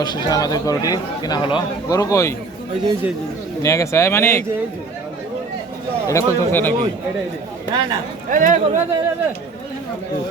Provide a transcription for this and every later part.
অবশেষে আমাদের গরুটি কেনা হলো। গরু কই। নিয়ে গেছে। মানে এটা খুলতেছে নাকি?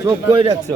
চোখ কই রাখছো?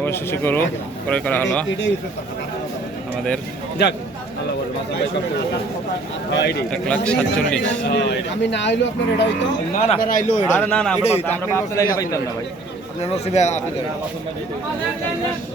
অবশেষে গরু ক্রয় করা হলো। আমাদের যাক। এক লাখ সাতচল্লিশ। আমি না আইলো আপনার এটা হইতো না না। আইলো এটা? না না আমরা পাইতাম না ভাই। আপনার নসিবে আপনি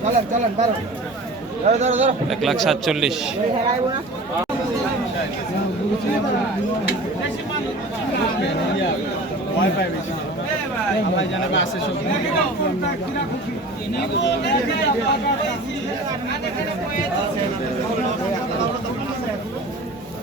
চলেন চলেন এক লাখ সাতচল্লিশ।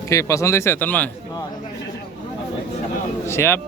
কে পছন্দ হয়েছে তন্ময়? শিয়াব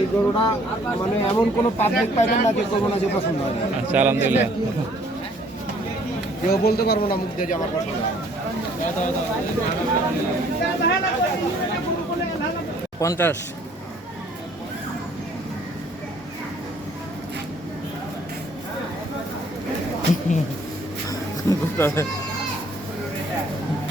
এই গরুটা মানে এমন কোনো পাবলিক পাইবেন না যে করব না যে পছন্দ হয়। আচ্ছা আলহামদুলিল্লাহ। কেউ বলতে পারব না মুখ দিয়ে যে আমার পছন্দ। পঞ্চাশ।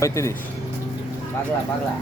পঁয়ত্রিশ। পাগলা পাগলা।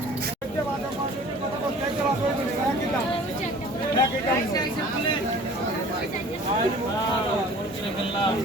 খেললাম